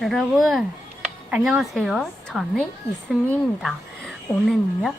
여러분, 안녕하세요. 저는 이스미입니다. 오늘은요,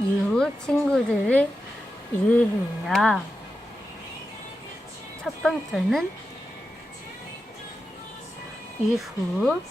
유 친구들을 이해해요. 첫 번째는 이후,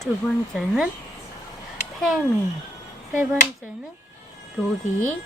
두 번째는 페미, 세 번째는 놀이,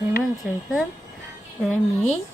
네 번째는 레미,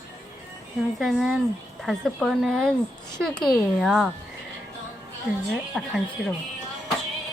네 번째는 다섯 번은 휴게예요. 네, 아, 간지러워.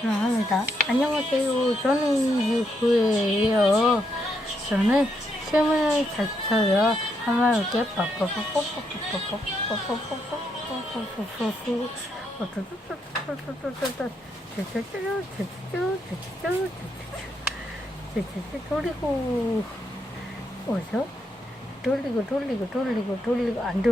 그럼 합니다. 안녕하세요. 저는 유구예요. 저는 춤을 잘 춰요. 한번 이렇게 돌리네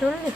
돌리고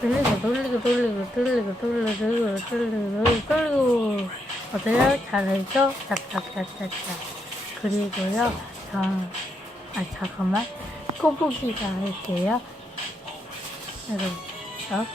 돌리고 돌리고 돌리고 돌리고 돌리고 돌리고 돌리고 돌리고 어때요? 잘했죠? 짝짝짝짝짝 그리고요 자, 아 잠깐만 꼬부기가 할게요 여러분 어?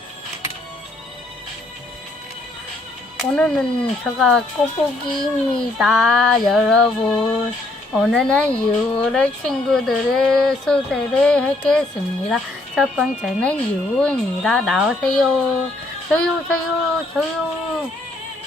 오늘은 제가 꼬부기입니다 여러분 오늘은 유를 친구들을 소개를 하겠습니다. 첫 번째는 유입니다. 나오세요. 저요, 저요, 저요.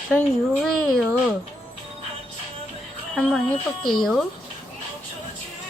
전 유예요. 한번 해볼게요.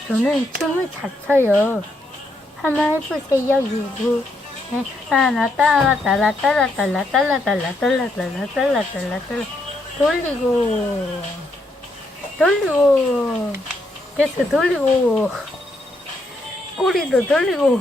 저는 춤을 잘 춰요. 한번 해보세요, 유부. 네, 따라 따라 따라 따라 따라 따라 따라 따라 따라 따라 따라 돌리고 돌리고 계속 돌리고 꼬리도 돌리고.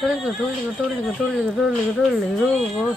돌리고 돌리고 돌리고 돌리고 돌리고 돌리고.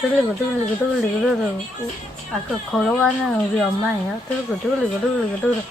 돌리고 돌리고 돌리고 돌리고. 아까 걸어가는 우리 엄마예요? 돌리고 돌리고 돌리고 돌리고.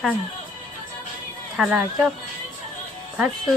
참 잘하죠? 박수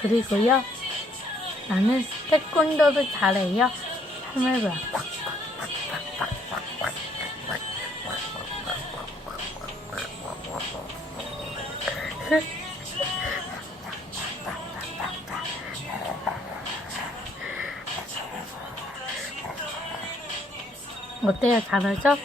그리고요 나는 태권도도 잘해요. 한번 해봐 어때요? 잘하죠?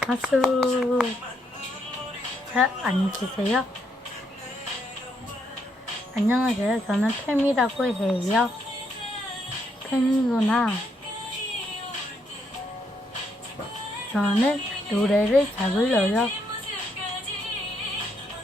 박수 자 앉으세요 안녕하세요. 저는 팸이라고 해요. 팸이구나. 저는 노래를 잘 불러요.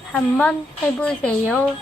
한번 해보세요.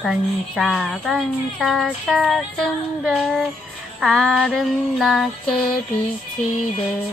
반짝 반짝 작은 별 아름답게 비치네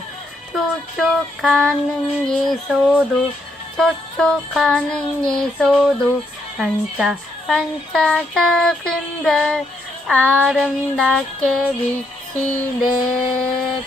촉촉하는 예소도 촉촉하는 예소도 반짝 반짝 작은 별 아름답게 비치네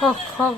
헉헉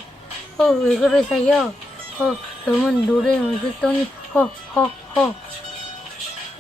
어 왜 그러세요? 어 너무 노래 못했더니 허허허.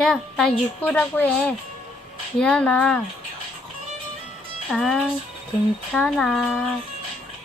야나 육구라고 해. 미안아. 아 괜찮아.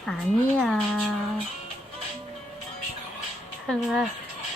아니야. 하가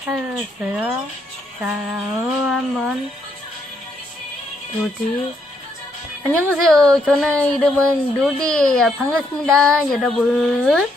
하였어요 자, 한번 루디 안녕하세요. 저는 이름은 루디예요. 반갑습니다, 여러분.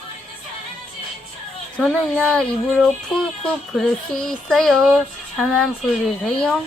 저는요 입으로 푸푸 부를 수 있어요. 한번 부르세요.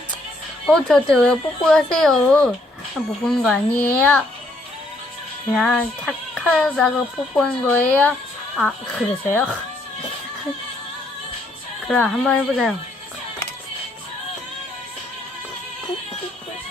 어, 저한테 왜 뽀뽀하세요? 뽀뽀한 거 아니에요? 그냥 착하다고 뽀뽀한 거예요? 아, 그러세요? 그럼 한번 해보세요.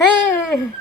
헤이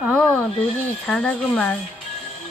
어 놀이 잘하구만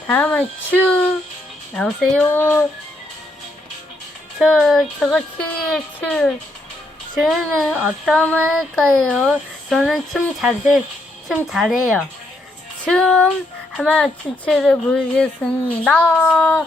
다음은 추 나오세요 저 저거 추 추는 어떤 말 할까요? 저는 춤 잘해 춤 잘해요. 춤 하나 춤추를 부르겠습니다.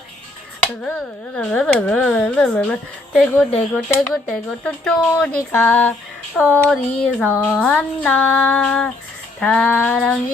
떼고 떼고 떼고 떼고 또쪼리가 어디서 왔나? 다람쥐한테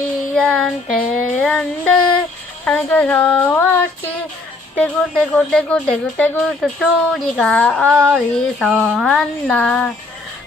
안돼 한겨서 왔지. 떼고 떼고 떼고 떼고 떼고 또쪼리가 어디서 왔나?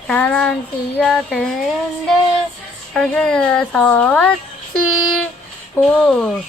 다람쥐한테 안돼 왔지 오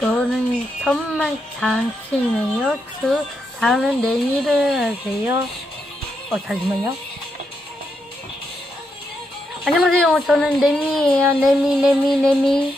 너는 천만 장치네요. 그 다음은 내일을 하세요. 어, 잠시만요. 안녕하세요. 저는 내미예요. 내미, 내미, 내미.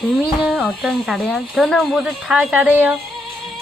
내미는 어떤 잘해요? 저는 모두 다 잘해요.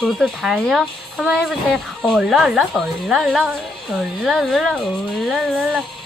모두 다요? 한번 해보세요. 올라올라, 올라올라, 올라올라, 올라올라.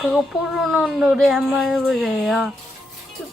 그거 뽀로로 노래 한번 해보세요.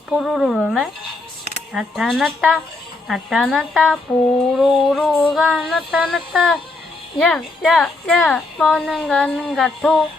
뽀로로 노래? 나타났다 나타났다 뽀로로가 나타났다. 야 야 야 뭐는 가는가 도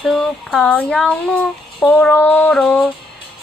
슈퍼 영웅 뽀로로.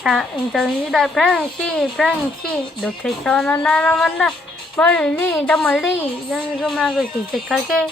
상정이다. 프랑시 프랑시. 로켓처럼 날아간다. 멀리 더 멀리. 연금하고 시작하게.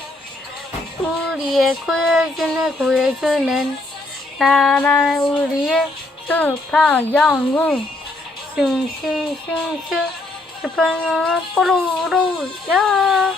우리의 구해주는 구해주는 나라 우리의 슈퍼 영웅. 슝슝슝슝 슈퍼 뽀로로 야.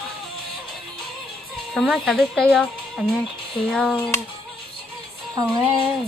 정말 잘했어요. 안녕히 계세요. 어왜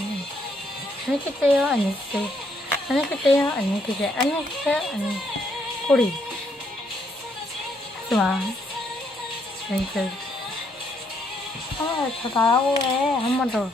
안녕히 계세요. 안녕히 계세요. 안녕히 계세요. 안녕히 계세요. 안녕히 계세요. 안녕히 꼬리. 하지마. 안녕히 계세요 아더 나라고 해 한 번 더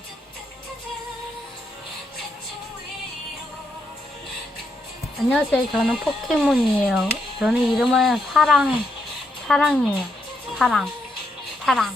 안녕하세요. 저는 포켓몬이에요. 저는 이름은 사랑, 사랑이에요. 사랑, 사랑,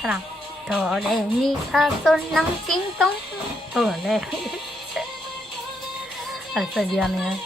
사랑. 도레미파 솔랑 띵동. 어, 네. 알았어, 미안해요.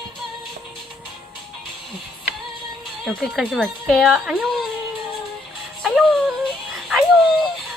여기까지 마칠게요. 안녕! 안녕! 안녕!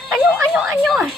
안녕! 안녕! 안녕!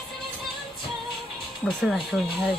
무슨 소리야?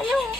안녕!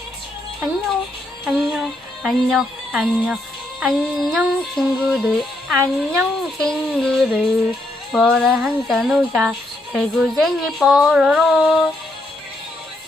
안녕! 안녕! 안녕, 안녕, 안녕, 친구들, 안녕, 친구들. 뭐라 한잔 오자, 개구쟁이 뽀로로.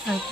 아이고.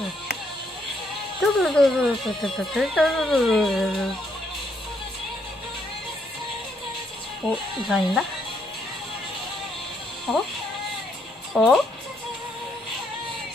뚜루루루루루루루루루루루루. 어, 이거 아닌가? 어? 어?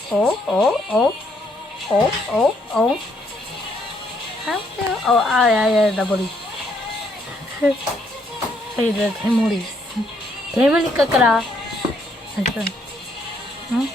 어? 어? 어? 어? 어? 어? 어, 아, 야, 야, 나 머리. 에이, 내 대머리. 대머리 깎아라. 알았어. 응?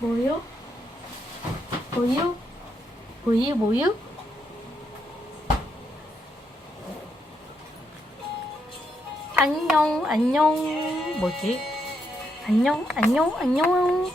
뭐요? 뭐요? 뭐요, 뭐요? 안녕, 안녕. 뭐지? 안녕, 안녕, 안녕.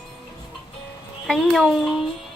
안녕.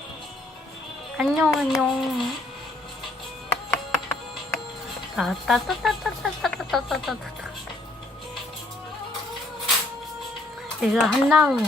안녕, 안녕. 따따따따따따따따따따따. 이거 한다음.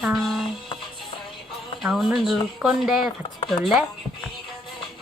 나, 나 오늘 놀 건데 같이 놀래?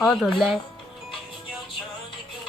어, 놀래.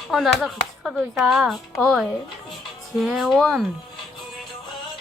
어, 나도 같이 놀자. 어, 재원.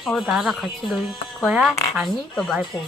어, 나랑 같이 놀 거야? 아니, 너 말고.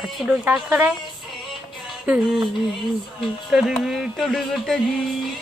같이 놀자, 그래? 따르르 따르르 따지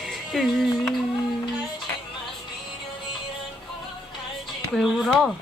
왜 울어?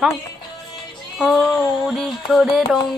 어? 어 우리 조래롱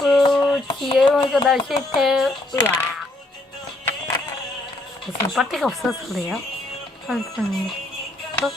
어, 뒤에 와서 나 싫대 으아 무슨 파티가 없어서 그래요? 선생님 어?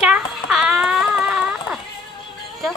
짜! 짜!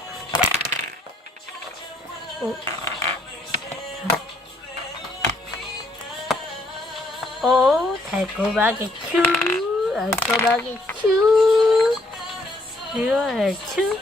어? 오, 달콤하게 츄, 달콤하게 츄, 리얼 츄.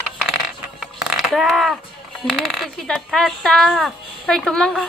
와, 이 녀석이 나타났다. 빨리 도망가.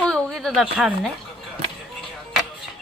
어, 여기도 나타났네.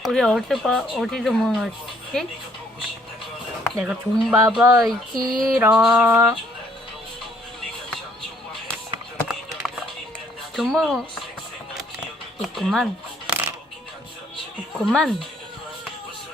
우리 어디 봐, 어디 도망갔지? 내가 좀 봐봐있지롱. 정말 있구만 있구만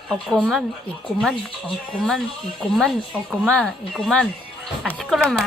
없구만 있구만 없구만 있구만 없구만 있구만 아 시끄러만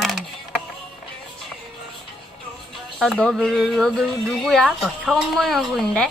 아너 너, 너, 너, 누구야? 너 처음 보는 얼굴인데?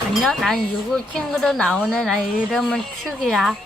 아니요 난 유구 친구로 나오는 나 이름은 축이야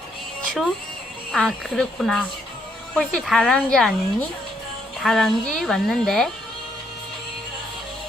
축? 아 그렇구나 혹시 다람쥐 아니니? 다람쥐 맞는데?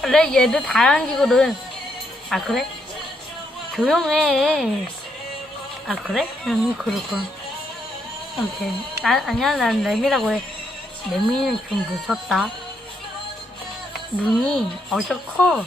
그래 얘도 다람쥐거든 아 그래? 조용해. 아 그래? 응 그렇군 오케이. 난 아니야 난 레미라고 해. 레미는 좀 무섭다. 눈이 어저 커?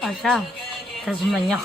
맞아 잠시만요.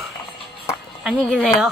안녕히 계세요